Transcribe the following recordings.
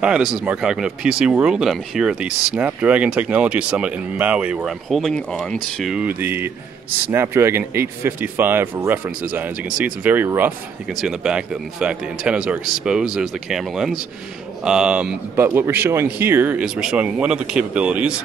Hi, this is Mark Hachman of PC World, and I'm here at the Snapdragon Technology Summit in Maui, where I'm holding on to the Snapdragon 855 reference design. As you can see, it's very rough. You can see on the back that, in fact, the antennas are exposed. There's the camera lens. Um, but what we're showing here is we're showing one of the capabilities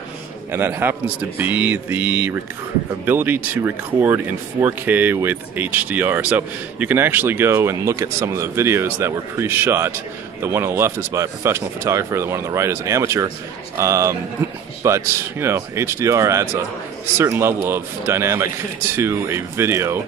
and that happens to be the rec- ability to record in 4K with HDR. So you can actually go and look at some of the videos that were pre shot. The one on the left is by a professional photographer, the one on the right is an amateur. Um, but, you know, HDR adds a certain level of dynamic to a video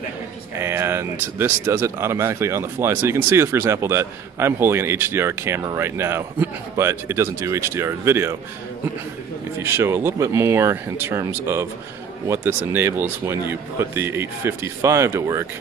and this does it automatically on the fly. So you can see, for example, that I'm holding an HDR camera right now, but it doesn't do HDR video. if you show a little bit more in terms of what this enables when you put the 855 to work,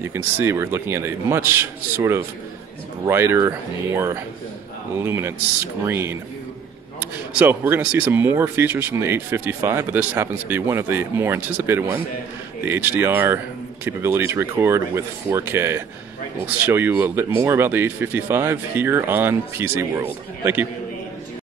you can see we're looking at a much sort of brighter, more luminant screen. So we're going to see some more features from the 855, but this happens to be one of the more anticipated one, the HDR capability to record with 4K. We'll show you a bit more about the 855 here on PC World. Thank you.